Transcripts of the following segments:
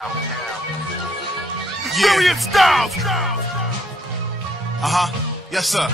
Yeah. Myriad Styles. Uh huh. Yes, sir.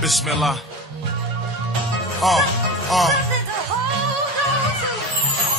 Bismillah. Uh, uh.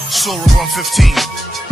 Surah 115.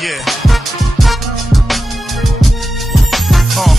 Yeah. Uh,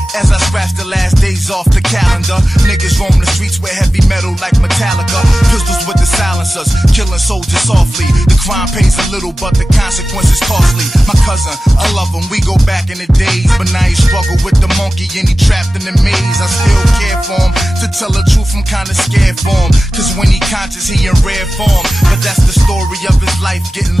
as I scratch the last days off the calendar, niggas roam the streets with heavy metal like Metallica. Pistols with the silencers, killing soldiers softly. The crime pays a little, but the consequences costly. My cousin, I love him, we go back in the days. But now he struggle with the monkey and he trapped in the maze. I still care for him. To tell the truth, I'm kinda scared for him. Cause when he conscious, he in rare form. But that's the story of his life, getting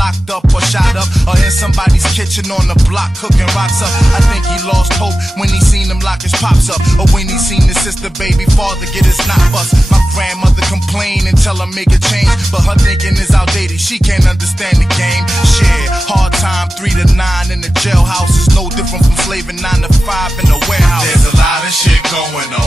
locked up or shot up. Or in somebody's kitchen on the block cooking rocks up. I think he lost hope when he seen him lock his pops up. Or when he seen his sister baby father get his knot bust. My grandmother complain and tell her make a change. But her thinking is outdated, she can't understand the game. Shit, hard time, three to nine in the jailhouse is no different from slaving nine to five in the warehouse. There's a lot of shit going on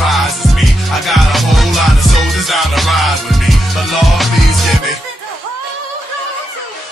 surprises me. I got a whole lot of soldiers down the ride with me. But Lord, please give me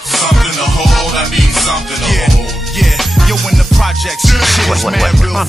something to hold. I need something to Yeah, hold. yeah, yo in the projects, shit is What- what- mad what- real.